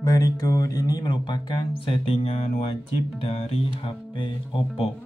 Berikut ini merupakan settingan wajib dari HP Oppo.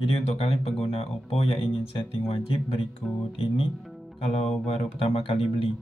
Jadi untuk kalian pengguna Oppo yang ingin setting wajib berikut ini kalau baru pertama kali beli.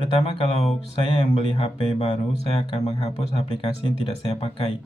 Pertama kalau saya yang beli HP baru, saya akan menghapus aplikasi yang tidak saya pakai.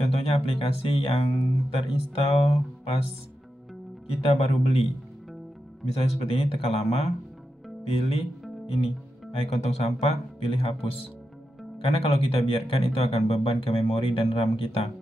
Contohnya aplikasi yang terinstall pas kita baru beli. Misalnya seperti ini, tekan lama, pilih ini, icon tong sampah, pilih hapus. Karena kalau kita biarkan itu akan beban ke memori dan RAM kita.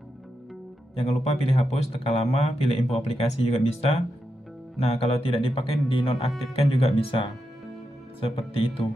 Jangan lupa pilih hapus, tekan lama, pilih info aplikasi juga bisa. Nah, kalau tidak dipakai, dinonaktifkan juga bisa. Seperti itu.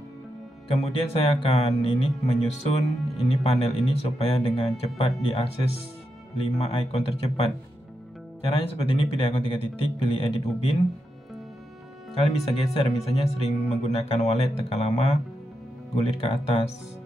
Kemudian saya akan ini menyusun ini panel ini supaya dengan cepat diakses 5 icon tercepat. Caranya seperti ini, pilih icon 3 titik, pilih edit ubin. Kalian bisa geser, misalnya sering menggunakan wallet, tekan lama, gulir ke atas.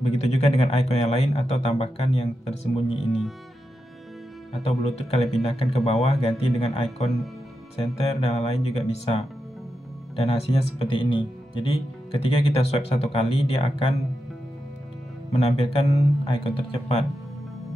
Begitu juga dengan icon yang lain atau tambahkan yang tersembunyi ini. Atau Bluetooth kalian pindahkan ke bawah, ganti dengan icon center dan lain juga bisa. Dan hasilnya seperti ini. Jadi ketika kita swipe satu kali, dia akan menampilkan icon tercepat.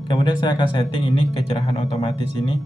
Kemudian saya akan setting ini kecerahan otomatis ini.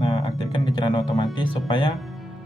Nah, aktifkan kecerahan otomatis supaya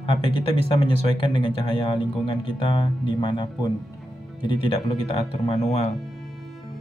HP kita bisa menyesuaikan dengan cahaya lingkungan kita di mana pun. Jadi tidak perlu kita atur manual.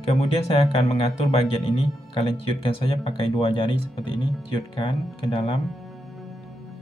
Kemudian saya akan mengatur bagian ini. Kalian ciutkan saja pakai dua jari seperti ini. Ciutkan ke dalam.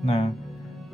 Nah,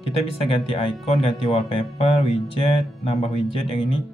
kita bisa ganti icon, ganti wallpaper, widget, nambah widget yang ini.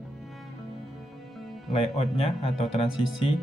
Layoutnya atau transisi.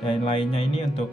Dan lainnya ini untuk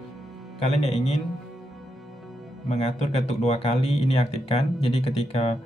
kalian yang ingin mengatur ketuk dua kali ini aktifkan. Jadi ketika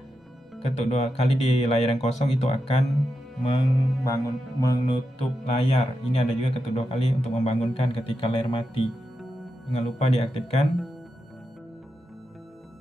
ketuk dua kali di layar yang kosong itu akan membangun menutup layar. Ini ada juga ketuk dua kali untuk membangunkan ketika layar mati. Jangan lupa diaktifkan.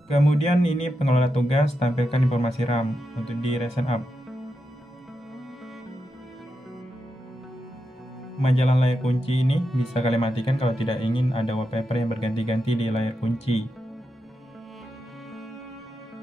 Kemudian ini pengelola tugas tampilkan informasi RAM untuk di recent up. Majalah layar kunci ini bisa kalian matikan kalau tidak ingin ada wallpaper yang berganti-ganti di layar kunci.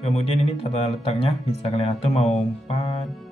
Kemudian ini tata letaknya bisa kalian atur mau 4,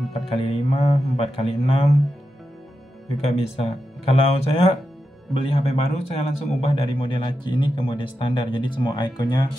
4 kali 5 4 kali 6 juga bisa. Kalau saya beli HP baru saya langsung ubah dari model laci ini ke model standar. Jadi semua ikonnya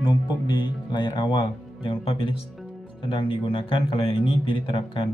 numpuk di layar awal. Jangan lupa pilih sedang digunakan. Kalau yang ini pilih terapkan.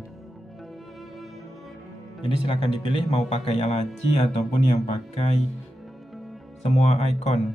Jadi silahkan dipilih mau pakai yang laci ataupun yang pakai semua icon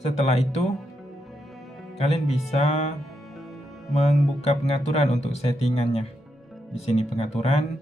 setelah itu kalian bisa membuka pengaturan untuk settingannya. Di sini pengaturan.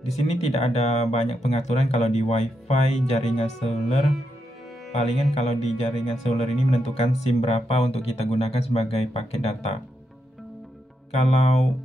Di sini tidak ada banyak pengaturan kalau di WiFi jaringan seluler. Palingan kalau di jaringan seluler ini menentukan SIM berapa untuk kita gunakan sebagai paket data. Kalau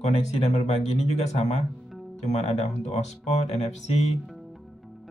koneksi dan berbagi ini juga sama, cuma ada untuk hotspot, NFC,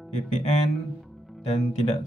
VPN, dan tidak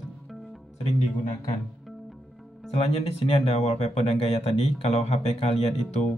sering digunakan. Selanjutnya di sini ada wallpaper dan gaya tadi. Kalau HP kalian itu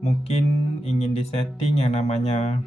mungkin ingin disetting yang namanya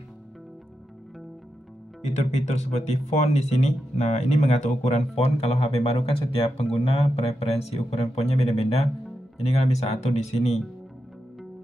fitur-fitur seperti font di sini. Nah, ini mengatur ukuran font. Kalau HP baru kan setiap pengguna preferensi ukuran fontnya beda-beda. Jadi kalian bisa atur di sini.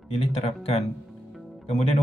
Pilih terapkan. Kemudian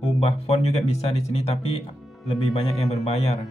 ubah font juga bisa di sini tapi lebih banyak yang berbayar.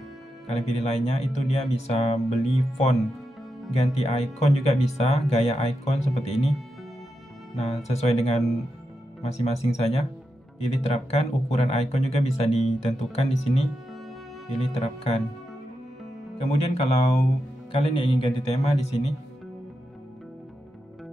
Kalian pilih lainnya itu dia bisa beli font ganti icon juga bisa gaya icon seperti ini. Nah sesuai dengan masing-masing saja pilih terapkan ukuran icon juga bisa ditentukan di sini. Pilih terapkan. Kemudian kalau kalian yang ingin ganti tema di sini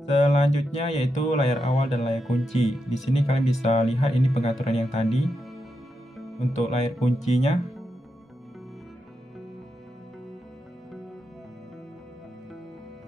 selanjutnya yaitu layar awal dan layar kunci. Di sini kalian bisa lihat ini pengaturan yang tadi. Untuk layar kuncinya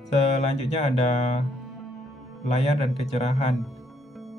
Selanjutnya ada layar dan kecerahan.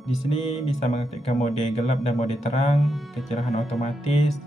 Di sini bisa mengaktifkan mode gelap dan mode terang, kecerahan otomatis.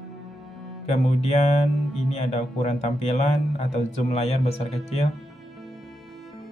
Kemudian ini ada ukuran tampilan atau zoom layar besar kecil.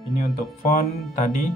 Ini untuk font tadi.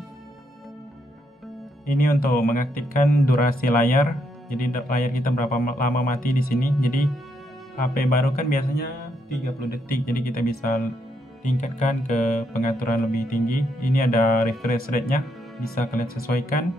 Ini untuk mengaktifkan durasi layar. Jadi layar kita berapa lama mati di sini. Jadi HP baru kan biasanya 30 detik. Jadi kita bisa tingkatkan ke pengaturan lebih tinggi. Ini ada refresh rate-nya, bisa kalian sesuaikan.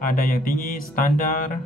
Ada yang tinggi, standar,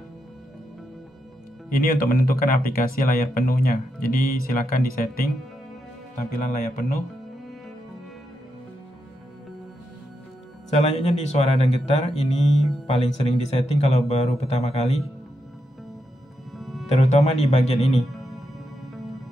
Ini untuk menentukan aplikasi layar penuhnya. Jadi silakan di setting tampilan layar penuh. Selanjutnya di suara dan getar, ini paling sering disetting kalau baru pertama kali. Terutama di bagian ini.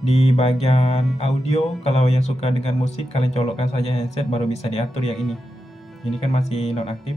Di bagian audio, kalau yang suka dengan musik, kalian colokkan saja headset baru bisa diatur yang ini. Ini kan masih nonaktif.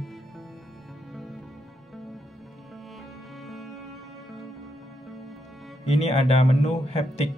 Ini ada menu haptic.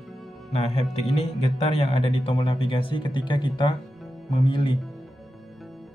Nah, haptic ini getar yang ada di tombol navigasi ketika kita memilih.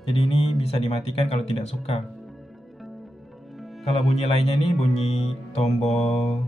Jadi ini bisa dimatikan kalau tidak suka. Kalau bunyi lainnya ini bunyi tombol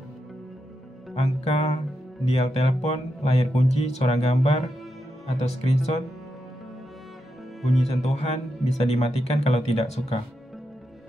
angka, dial telepon, layar kunci, suara gambar, atau screenshot. Bunyi sentuhan bisa dimatikan kalau tidak suka.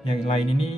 Yang lain ini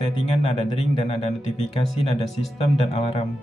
settingan nada dering dan ada notifikasi, nada sistem, dan alarm.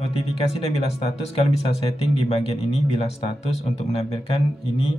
Notifikasi dan bila status kalian bisa setting di bagian ini bila status untuk menampilkan ini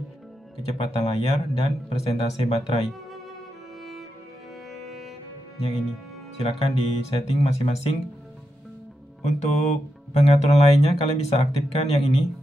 kecepatan layar dan persentase baterai. Yang ini, silakan di setting masing-masing. Untuk pengaturan lainnya kalian bisa aktifkan yang ini.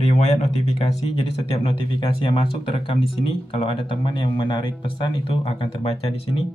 Riwayat notifikasi, jadi setiap notifikasi yang masuk terekam di sini. Kalau ada teman yang menarik pesan itu akan terbaca di sini.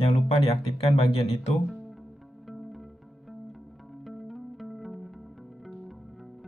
Jangan lupa diaktifkan bagian itu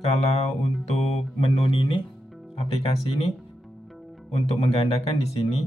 kalau untuk menu ini aplikasi ini untuk menggandakan di sini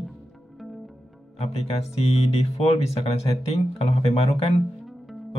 aplikasi default bisa kalian setting kalau HP baru kan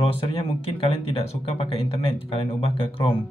browsernya mungkin kalian tidak suka pakai internet kalian ubah ke Chrome.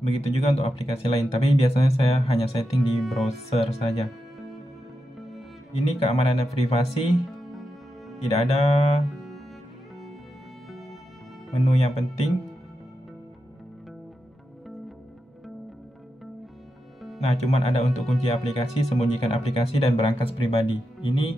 Begitu juga untuk aplikasi lain tapi biasanya saya hanya setting di browser saja. Ini keamanan dan privasi. Tidak ada menu yang penting. Nah, cuman ada untuk kunci aplikasi, sembunyikan aplikasi, dan berangkas pribadi. Ini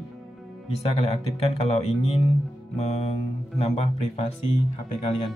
bisa kalian aktifkan kalau ingin menambah privasi HP kalian.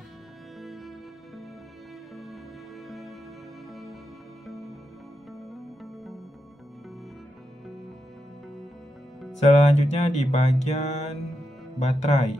Selanjutnya di bagian baterai.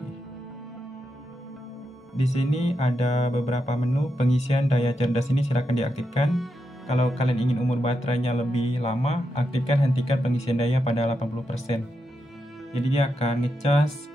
Di sini ada beberapa menu pengisian daya cerdas ini silakan diaktifkan kalau kalian ingin umur baterainya lebih lama, aktifkan hentikan pengisian daya pada 80%. Jadi dia akan ngecas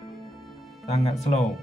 sangat slow.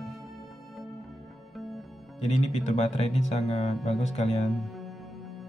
Jadi ini fitur baterai ini sangat bagus kalian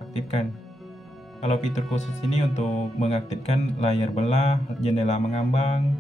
aktifkan. Kalau fitur khusus ini untuk mengaktifkan layar belah, jendela mengambang.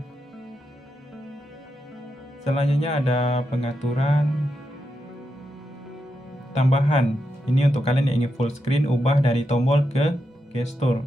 Selanjutnya ada pengaturan tambahan ini untuk kalian yang ingin full screen, ubah dari tombol ke gestur.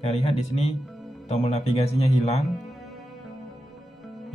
Kalian lihat di sini tombol navigasinya hilang.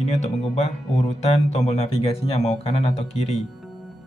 Ini untuk mengubah urutan tombol navigasinya mau kanan atau kiri.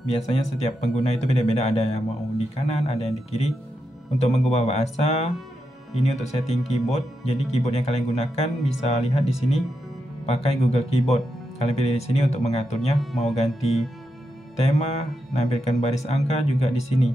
Biasanya setiap pengguna itu beda-beda, ada yang mau di kanan, ada yang di kiri. Untuk mengubah bahasa, ini untuk setting keyboard. Jadi keyboard yang kalian gunakan bisa lihat di sini pakai Google Keyboard. Kalian pilih di sini untuk mengaturnya, mau ganti tema, nampilkan baris angka juga di sini.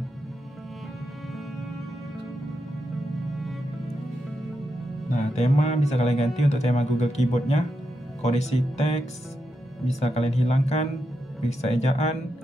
Nah, tema bisa kalian ganti untuk tema Google Keyboardnya. Kondisi teks bisa kalian hilangkan, bisa ejaan.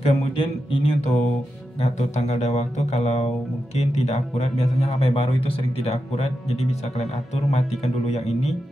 Kemudian ini untuk ngatur tanggal dan waktu kalau mungkin tidak akurat biasanya HP baru itu sering tidak akurat jadi bisa kalian atur matikan dulu yang ini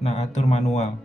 Nah, atur manual.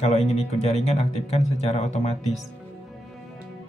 Kalau ingin ikut jaringan, aktifkan secara otomatis.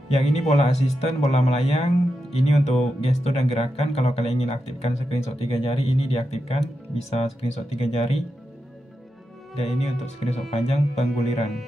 Yang ini bola asisten, bola melayang. Ini untuk gestur dan gerakan. Kalau kalian ingin aktifkan screenshot tiga jari, ini diaktifkan. Bisa screenshot tiga jari. Dan ini untuk screenshot panjang pengguliran.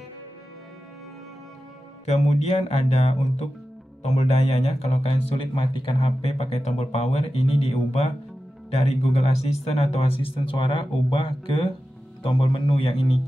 Kemudian ada untuk tombol dayanya. Kalau kalian sulit matikan HP pakai tombol power, ini diubah dari Google Assistant atau asisten suara, ubah ke tombol menu yang ini.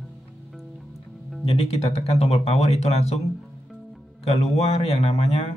Jadi kita tekan tombol power itu langsung keluar yang namanya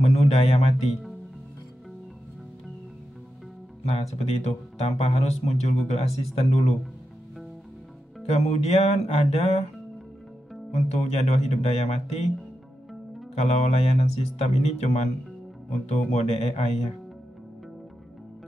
menu daya mati. Nah, seperti itu, tanpa harus muncul Google Assistant dulu. Kemudian ada untuk jadwal hidup daya mati. Kalau layanan sistem ini cuman untuk mode AI ya.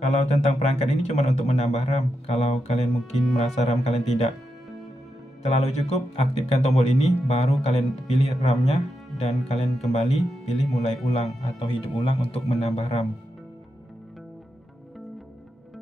Kalau tentang perangkat ini cuma untuk menambah RAM. Kalau kalian mungkin merasa RAM kalian tidak terlalu cukup, aktifkan tombol ini, baru kalian pilih RAM-nya dan kalian kembali pilih mulai ulang atau hidup ulang untuk menambah RAM.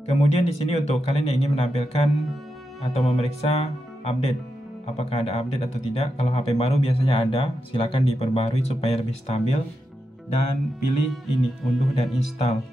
Kemudian di sini untuk kalian yang ingin menampilkan atau memeriksa update, apakah ada update atau tidak. Kalau HP baru biasanya ada, silakan diperbarui supaya lebih stabil dan pilih ini unduh dan install.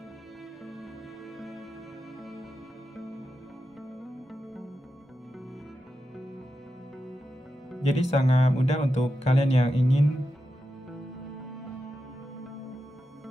Jadi sangat mudah untuk kalian yang ingin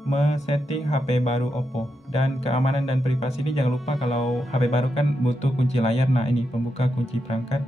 mesetting HP baru Oppo. Dan keamanan dan privasi ini jangan lupa kalau HP baru kan butuh kunci layar. Nah ini pembuka kunci perangkat.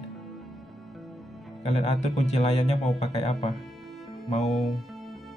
Kalian atur kunci layarnya mau pakai apa. Mau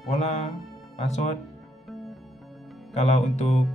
pola password. Kalau untuk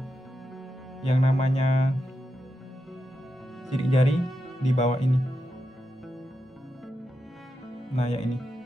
yang namanya sidik jari di bawah ini nah ya ini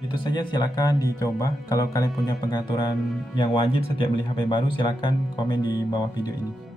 itu saja silakan dicoba. Kalau kalian punya pengaturan yang wajib setiap beli HP baru, silakan komen di bawah video ini.